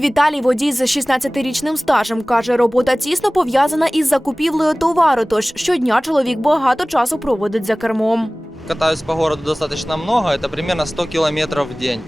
Віталій водій з 16-річним стажем каже, робота тісно пов'язана із закупівлею товару. Тож щодня чоловік багато часу проводить за кермом. Катаюсь по городу достаточно много, это примерно 100 километров в день.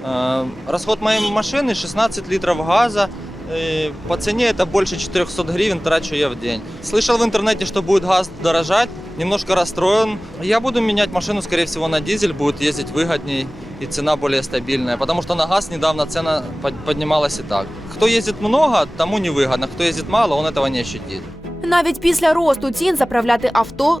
Э, Расход моей машины 16 литров газа. Э, По цене это больше 400 гривен трачу я в день. Слышал в интернете, что будет газ дорожать, немножко расстроен. Я буду менять машину, скорее всего, на дизель, будет ездить выгодней и цена более стабильная. Потому что на газ недавно цена под- поднималась и так. Кто ездит много, тому невыгодно. Кто ездит мало, он этого не ощутит. Навіть після росту цін заправляти авто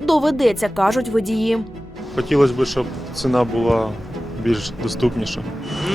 доведеться, кажуть водії. Хотілося б, щоб ціна була більш доступніша.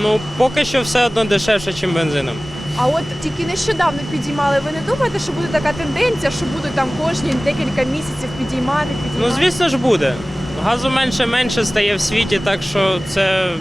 Ну, поки що все одно дешевше, ніж бензином. А от тільки нещодавно підіймали. Ви не думаєте, що буде така тенденція, що будуть там кожні декілька місяців підіймати, підіймати? Ну, звісно ж, буде. Газу менше менше стає в світі, так що це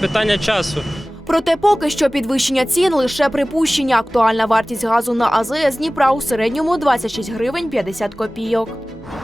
питання часу. Проте поки що підвищення цін лише припущення. Актуальна вартість газу на АЗС Дніпра у середньому 26 гривень 50 копійок.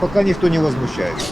пока никто не возмущается.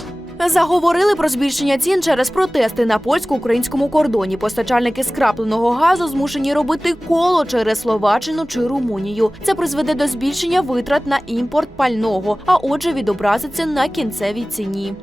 Заговорили про збільшення цін через протести на польсько-українському кордоні. Постачальники скрапленого газу змушені робити коло через Словаччину чи Румунію. Це призведе до збільшення витрат на імпорт пального, а отже, відобразиться на кінцевій ціні.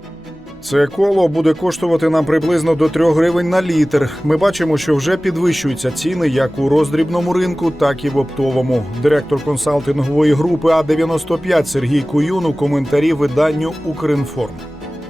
Це коло буде коштувати нам приблизно до 3 гривень на літр. Ми бачимо, що вже підвищуються ціни як у роздрібному ринку, так і в оптовому. Директор консалтингової групи А95 Сергій Куюн у коментарі виданню Укрінформ.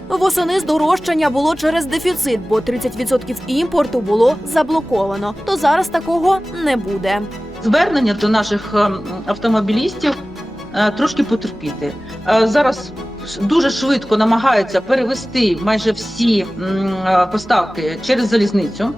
Восени здорожчання було через дефіцит, бо 30% імпорту було заблоковано. То зараз такого не буде. звернення до наших ем, автомобілістів трошки потерпіти. Е, Зараз дуже швидко намагаються перевести майже всі е, поставки через залізницю,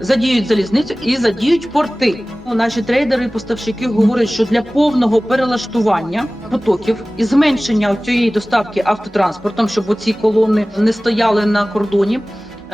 задіють залізницю і задіють порти. Ну, Наші трейдери і поставщики говорять, що для повного перелаштування потоків і зменшення цієї доставки автотранспортом, щоб оці колони не стояли на кордоні, е,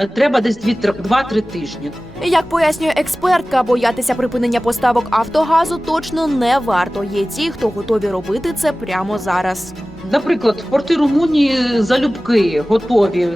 треба десь 2-3 тижні. Як пояснює експертка, боятися припинення поставок Автогазу точно не варто. Є ті, хто готові робити це прямо зараз. Наприклад, порти Румунії залюбки готові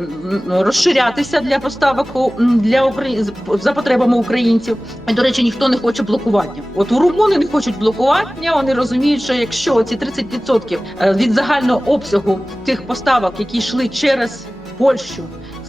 розширятися для поставок для Украї... за потребами українців. До речі, ніхто не хоче блокування. От у румуни не хочуть блокування. Вони розуміють, що якщо ці 30% від загального обсягу тих поставок, які йшли через Польщу.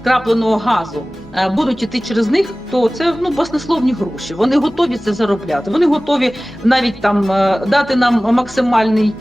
Скрапленого газу е, будуть іти через них, то це ну баснословні гроші. Вони готові це заробляти. Вони готові навіть там е, дати нам максимальний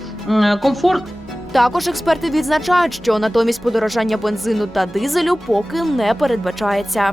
комфорт Також експерти відзначають, що натомість подорожання бензину та дизелю поки не передбачається.